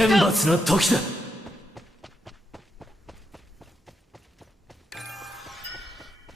天罰の時だ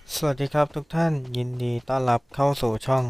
สวัสดีครับทุกท่านยินดีต้อนรับเข้าสู่ช่อง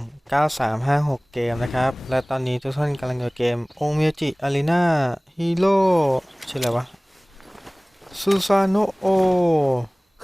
9356 เกมนะครับ และตอนนี้ทุกท่านกำลังอยู่เกมองเมียจิอารีนาฮีโร่ชื่ออะไรวะซูซาโนโอ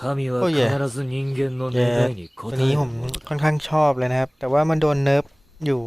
神はおいえ必ず人間の เย้ 願いに応 ตัว え นี้ る ผม もの ค่อน だ ข้างชอบเลยนะครับ แต่ว่ามันโดนเนิร์ฟอยู่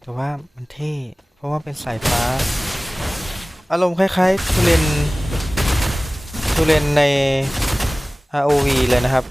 แต่ว่ามันเท่ เพราะว่าเป็นสายฟ้า อารมณ์คล้ายๆทุเรนทุเรนใน ROV เลยนะครับ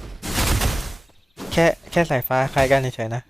แค่แค่สายฟ้าคล้ายกันเฉยๆนะ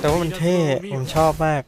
แต่ว่ามันเท่ ผมชอบมาก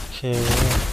โอเค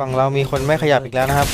ฝั่งเรามีคนไม่ขยับอีกแล้วนะครับ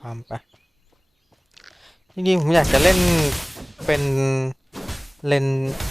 ฟาร์มไปจริงๆผมอยากจะเล่นเป็นเลน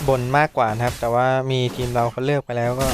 บนมากกว่านะครับ แต่ว่ามีทีมเราเขาเลือกไปแล้วก็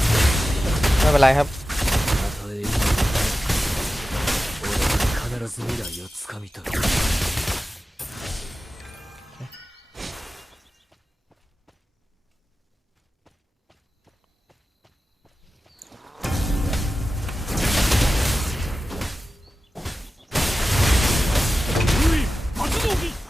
ไม่เป็นไรครับ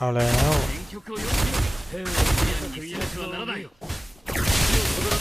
เอาแล้ว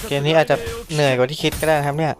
เกมนี้อาจจะเหนื่อยกว่าที่คิดก็ได้ครับเนี่ย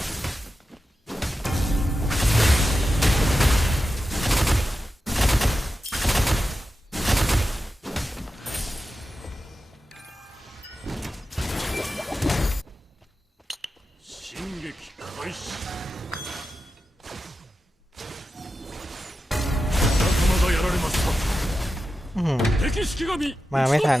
มาไม่ทัน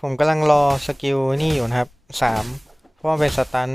ผมกำลังรอสกิลนี่อยู่นะครับสามเพราะว่าเป็นสตัน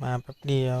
มาแป๊บเดียว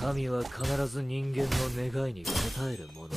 神は必ず人間の願いに応えるものだ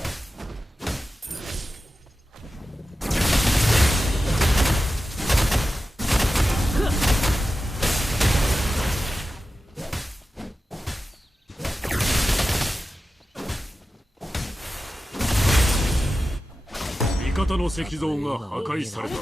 石像が破壊された。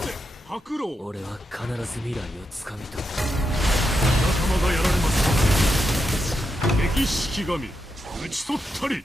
白狼仲俺は必ず未来をつかみ取る。間がやられました敵式神。打ち取ったり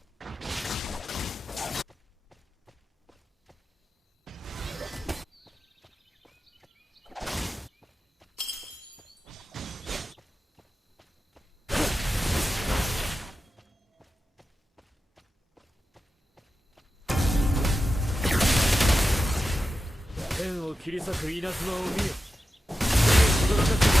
を切り裂く稲妻を見よ地を轟かす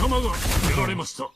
雷鳴を聞けがやられました。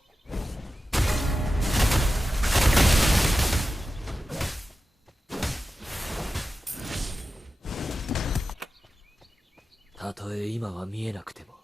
たとえ今は見えなくても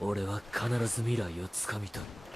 俺は必ず未来をつかみ取る。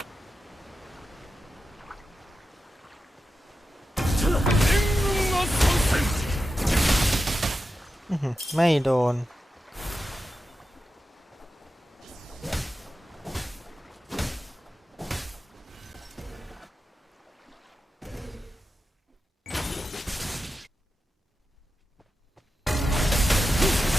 ไม่โดน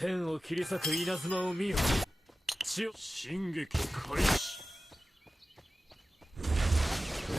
天を切り裂く稲妻を見よ しよ進撃開始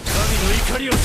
神の怒りを知る。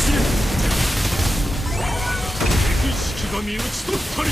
敵式神討ち取ったり。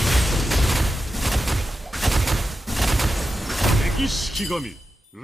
敵式神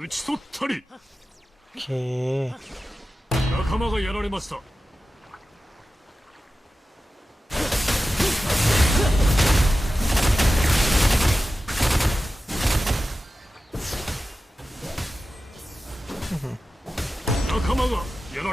討ち取ったり。仲間がやられました。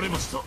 れました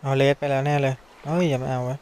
เอาเลสไปแล้วแน่เลยเอ้ย อย่ามาเอาวะ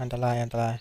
อันตราย อันตราย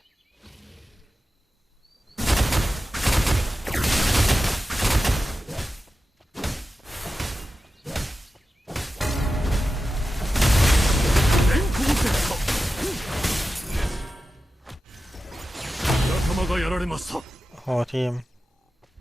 โอ้โหทีม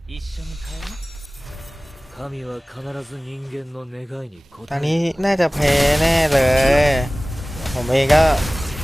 一緒に帰ろう神は必ず人間の願いに応 ตอน え นี้ る น่าจะแพ้แน่เลย ผมเองก็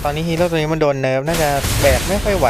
ตอนนี้ฮีโร่ตัวนี้มันโดนเนิร์ฟน่าจะแบกไม่ค่อยไหว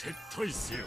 撤退せよ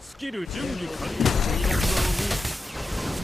スキル準備完了 稲妻を見よ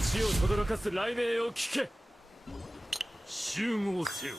血を轟かす雷鳴を聞け集合せよ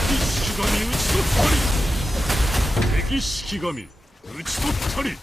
敵式神討ち取ったり敵式神討ち取ったり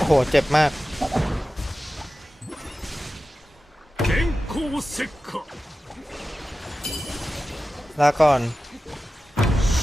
โอ้โห เจ็บมาก 電光石火 ลาก่อน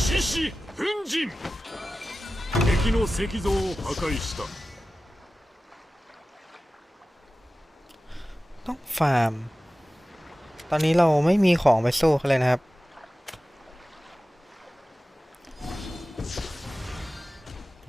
獅子奮陣敵の石像を破壊した ต้องฟาร์ม ตอนนี้เราไม่มีของไปสู้เขาเลยนะครับ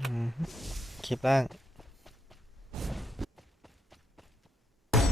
อืมคลิปล่าง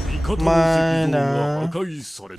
味方のまあ石像な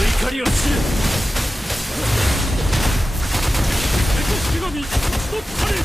怒りを知る敵式神討ち取ったり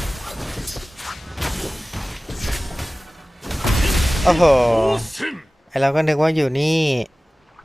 โอ้โห 応戦 ไอเราก็นึกว่าอยู่นี่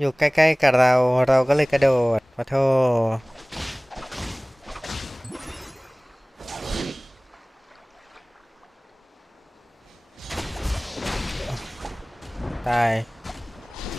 อยู่ใกล้ๆกับเรา เราก็เลยกระโดดขอโทษตาย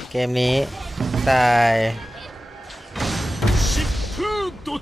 เกมนี้ ตาย 疾風怒涛 โ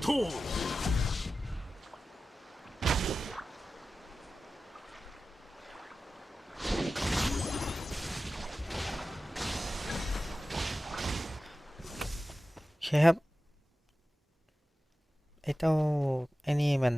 อเคครับ ไอ้เจ้าไอ้นี่มัน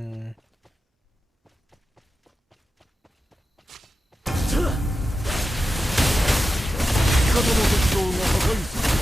味方の鉄道が破壊され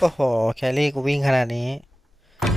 โอ้โห แครี่กูวิ่งขนาดนี้ โอ้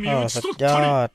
โหสุดยอด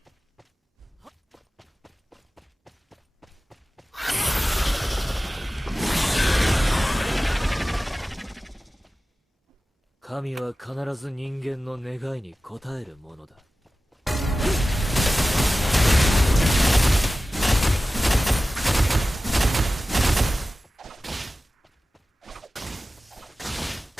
神は必ず人間の願いに応えるものだ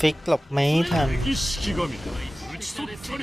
ฟิกหลบไม่ทัน 歴式神打ち取ったり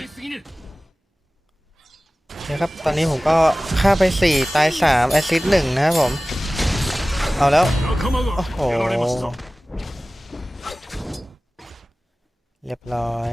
นะครับ ตอนนี้ผมก็ฆ่าไป 4 ตาย 3 แอสซิสต์1นะครับผม เอาแล้ว 仲間がおやられました เรียบร้อย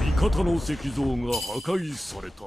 味方の石像が破壊された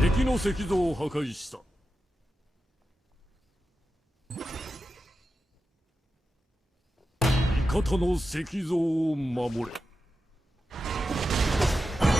敵の石像を破壊した 方の石像を守れ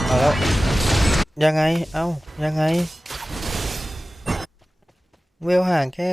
เอาแล้ว ยังไง เอ้า ยังไง เวลห่างแค่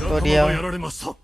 仲間とりあえずがやられました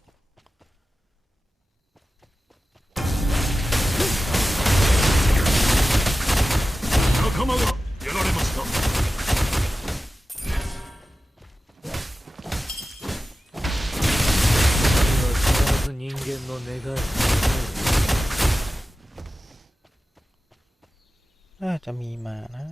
จะมีมานะ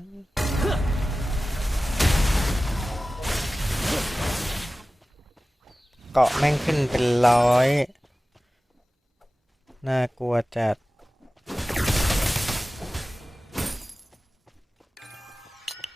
เกาะแม่งขึ้นเป็นร้อย น่ากลัวจัด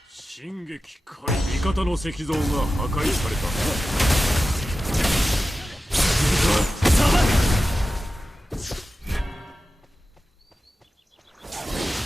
進撃開味方の石像が破壊された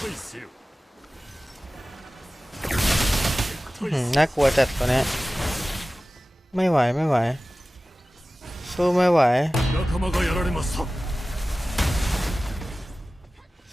対せよ น่ากลัวจัดตัวนี้ไม่ไหวไม่ไหว สู้ไม่ไหว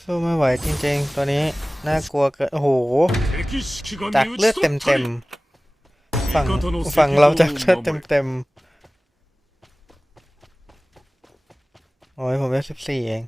สู้ไม่ไหวจริงๆ ตัวนี้น่ากลัวเกินโอ้โหจากเลือดเต็มๆฝั่งฝั่งเราจากเลือดเต็มๆโอ้ยผมเลือดสิบสี่เอง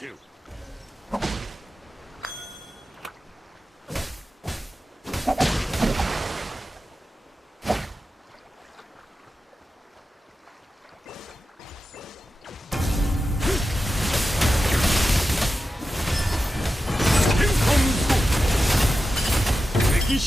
too.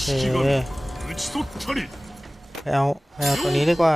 เออไปเอาเอาตัวนี้ดีกว่า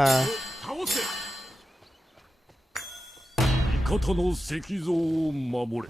方の石像を守れ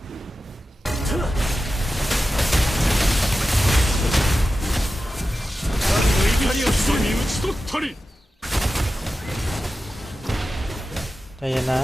神の怒りを人に打ち取ったり ใจเย็นนะ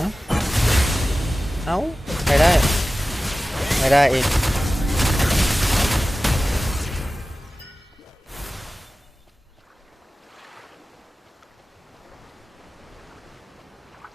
เอาไปได้ ไม่ได้อีก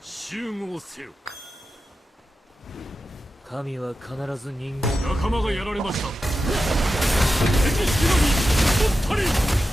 集合せよ 神は必ず人間仲間がやられました。敵式神取ったり。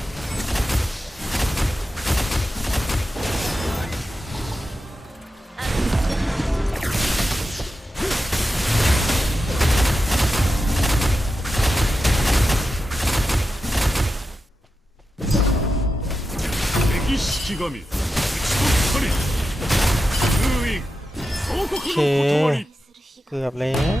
กือบแล้ว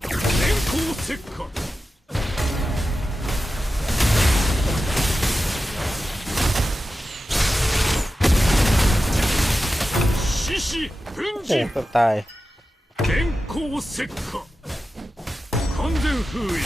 電光石火獅子奮 โอ้ 陣 เกือบตาย 電光石火 完全封印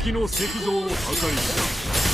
敵の石像を破壊した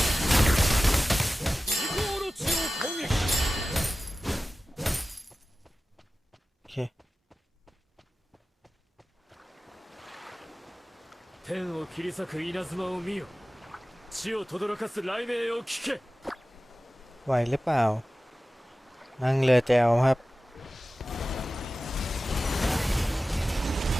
เค 天を切り裂く稲妻を見よ地を轟かす雷鳴を聞け ไหวหรือเปล่า นั่งเรือแจวครับ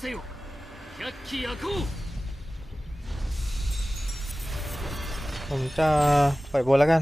せよ百鬼夜行 ผมจะปล่อยบนแล้วกัน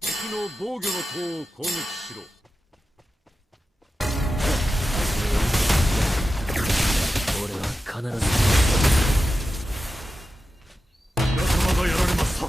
敵の防御の塔を攻撃しろ俺は必ず皆様がやられました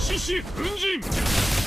獅子奮陣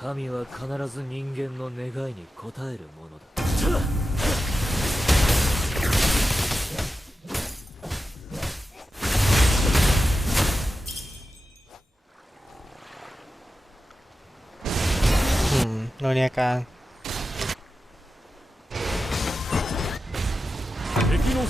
神は必ず人間の願いに応えるものだん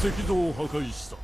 石像を破壊した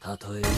たとえ今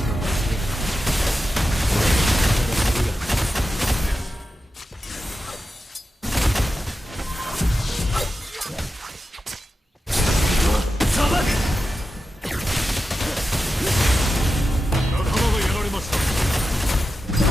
仲間がやられました。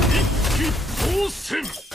一気当選。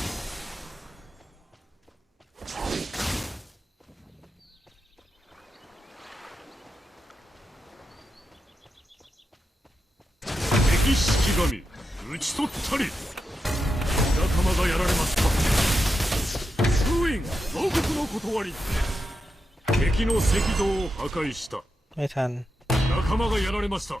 敵の石像を破壊した ไม่ทัน 仲間がやられました陽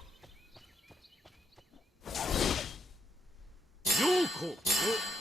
子を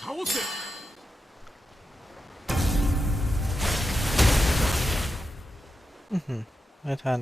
倒せ ไม่ทัน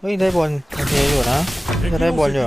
เฮ้ย ได้บนโอเคอยู่นะ จะได้บนอยู่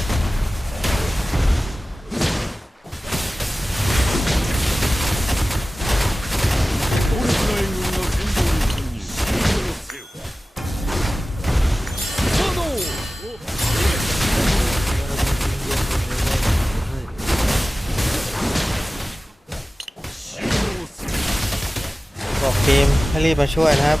บมาช่วยนะครับ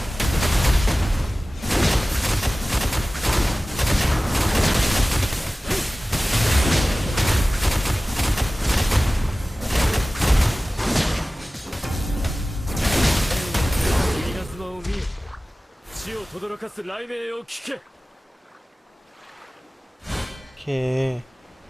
โอเค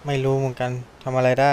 ไม่รู้เหมือนกันทำอะไรได้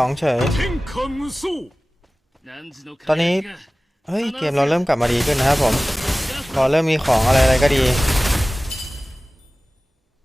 องเฉย 天下無双 ตอนนี้ เฮ้ย เกมเราเริ่มกลับมาดีขึ้นนะครับผม พอเริ่มมีของอะไรอะไรก็ดี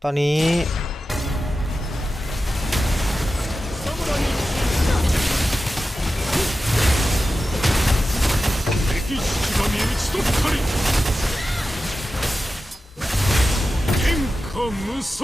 ตอนนี้ 敵式神討ち取ったり天下無双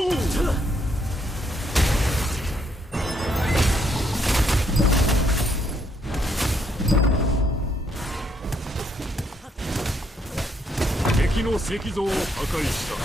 石像を破壊した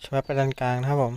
ใช่ไหมไปด้านกลางนะครับผม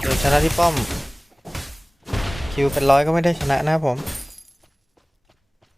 เดี๋ยวชนะที่ป้อม คิวเป็นร้อยก็ไม่ได้ชนะนะครับผม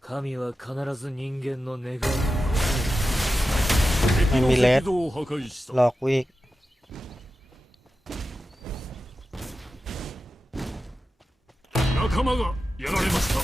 神は必ず人間の願いに応える 敵のミレ石像を破壊し หล た อกกูอีก 仲間がやられました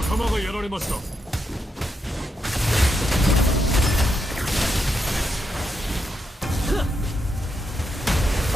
仲間がやられました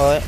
เฮ้ย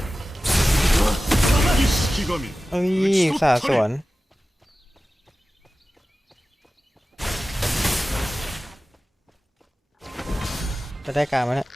เอ้ยสาสวนจะได้การไหมเนี่ย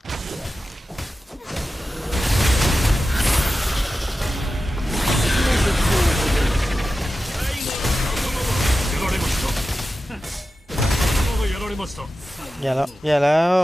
อย่าแล้วอย่าแล้ว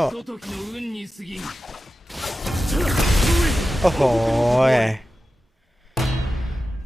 โอ้โห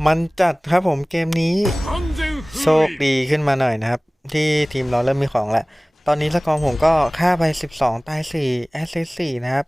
มันจัดครับผมเกมนี้ โชคดีขึ้นมาหน่อยนะครับ ที่ทีมเราเริ่มมีของแล้ว ตอนนี้สกอร์ผมก็ฆ่าไป 12 ตาย 4 แอสซิส4นะครับ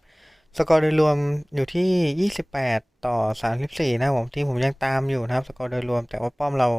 สกอร์โดยรวมอยู่ที่ 28 ต่อ 34 นะผมทีมผมยังตามอยู่นะครับ สกอร์โดยรวมแต่ว่าป้อมเรา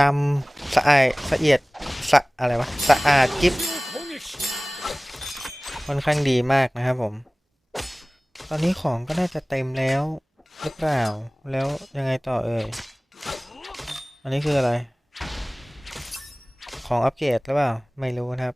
นำสะอาดสะเอียดสะอะไรวะสะอาดกิฟค่อนข้างดีมากนะครับผม อนนี้ของก็น่าจะเต็มแล้วหรือเปล่า แล้วยังไงต่อเอ่ย อันนี้คืออะไร ของอัปเกรดหรือเปล่า ไม่รู้นะครับ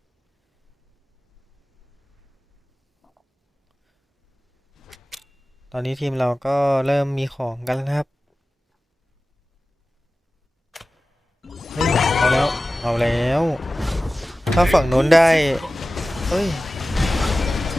ตอนนี้ทีมเราก็เริ่มมีของกันแล้วครับเฮ้ยเอาแล้ว เอาแล้ว ถ้าฝั่งนู้นได้เอ้ย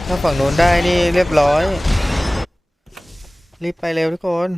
ถ้าฝั่งนู้นได้นี่เรียบร้อย รีบไปเร็วทุกคน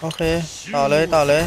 โอเค ต่อเลย ต่อเลย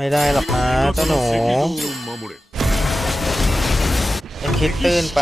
ไม่ได้หรอกนะเจ้าหนูยังคิดตื้นไป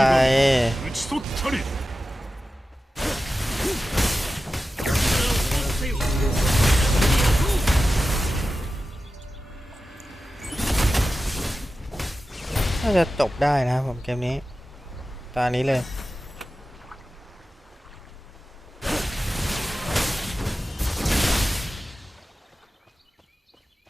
น่าจะจบได้นะครับผมเกมนี้ ตานี้เลย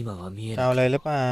今は見え จะ な เอา い เลยหรือเปล่า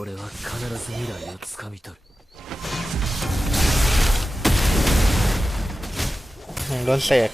俺は必ず未来をつかみ取る อืมโดนเสก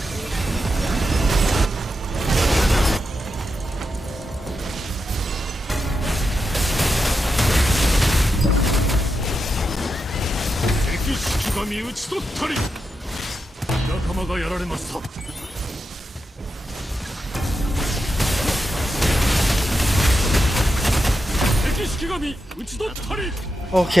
อเค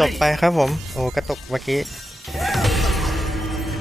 จบไปครับผม โอ้กระตกเมื่อกี้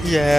เย้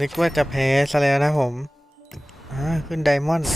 นึกว่าจะแพ้ซะแล้วนะผมอขึ้นไดมอนด์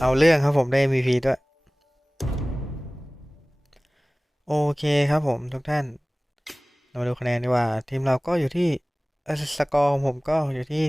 เอาเรื่องครับผมได้ MVP ด้วย โอเคครับผมทุกท่าน เรามาดูคะแนนดีกว่า ทีมเราก็อยู่ที่สกอร์ของผมก็อยู่ที่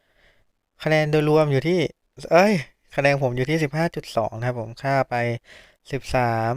10 คะแนนโดยรวมอยู่ที่ เอ้ย คะแนนผมอยู่ที่สิบห้าจุดสองนะครับผมค่าไปสิบสาม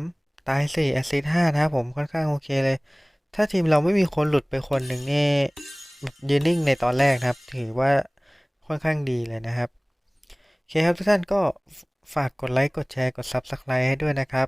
ตายสี่แอสซิสห้านะครับผมค่อนข้างโอเคเลย ถ้าทีมเราไม่มีคนหลุดไปคนหนึ่งนี่แบบยืนนิ่งในตอนแรกนะครับ ถือว่าค่อนข้างดีเลยนะครับโอเคครับทุกท่านก็ฝากกดไลค์ กดแชร์ กด Subscribe ให้ด้วยนะครับ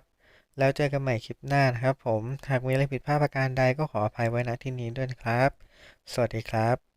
แล้วเจอกันใหม่คลิปหน้านะครับผม หากมีอะไรผิดพลาดประการใดก็ขออภัยไว้ณที่นี้ด้วยนะครับ สวัสดีครับ